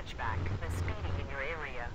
hatchback is speeding in your area.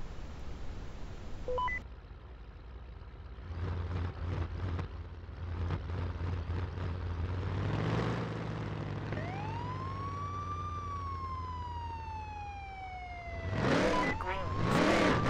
Green sedan.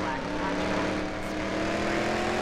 Black hatchback is speeding in your area.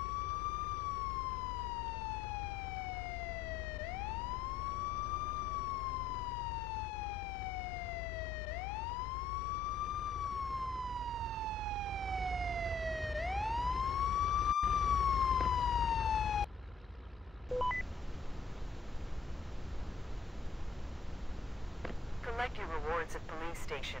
Your rewards at police station.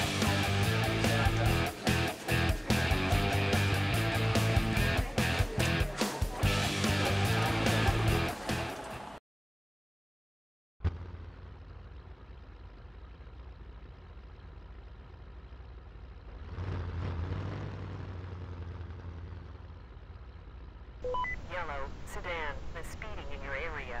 Sedan is speeding in your area.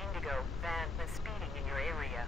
Indigo van is speeding in your area.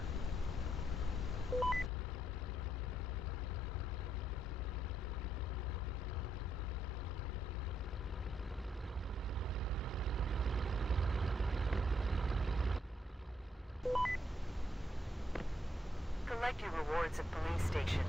Collect your rewards at police station.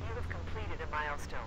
You have completed a milestone.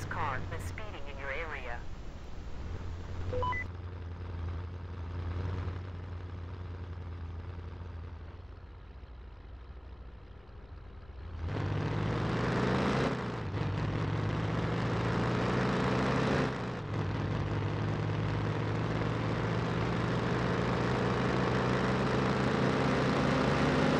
Sports car is speeding in your area.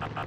Ha ha.